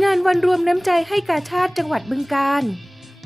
งานวันรวมน้ำใจให้กาชาติจังหวัดบึงกาฬ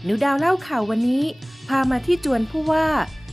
หนูดาวเล่าข่าววันนี้ พามาที่จวนผู้ว่า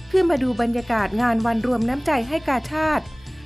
เพื่อมาดูบรรยากาศงานวันรวมน้ำใจให้กาชาติ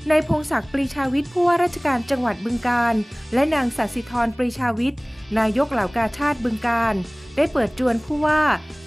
นายพงศักดิ์ปรีชาวิทย์ผู้ว่าราชการจังหวัดบึงกาฬและนางสัสิธรปรีชาวิทย์นายกเหล่ากาชาติบึงกาฬได้เปิดจวนผู้ว่า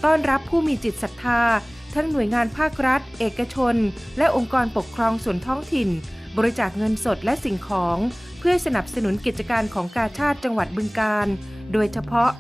ต้อนรับผู้มีจิตศรัทธา ทั้งหน่วยงานภาครัฐ เอกชน และองค์กรปกครองส่วนท้องถิ่น บริจาคเงินสดและสิ่งของ เพื่อสนับสนุนกิจการของกาชาติจังหวัดบึงกาฬโดยเฉพาะ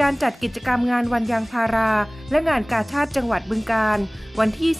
การจัดกิจกรรมงานวันยางพารา และงานกาชาติจังหวัดบึงกาฬวันที่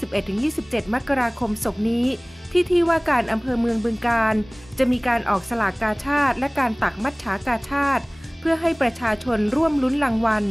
11-27 มกราคมศกนี้ที่ที่ว่าการอำเภอเมืองบึงกาฬจะมีการออกสลากกาชาติและการตักมัดฉากาชาติ เพื่อให้ประชาชนร่วมลุ้นรางวัล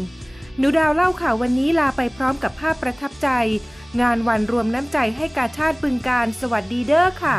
หนูดาวเล่าข่าววันนี้ลาไปพร้อมกับภาพประทับใจ งานวันรวมน้ำใจให้กาชาติบึงการ สวัสดีเด้อค่ะ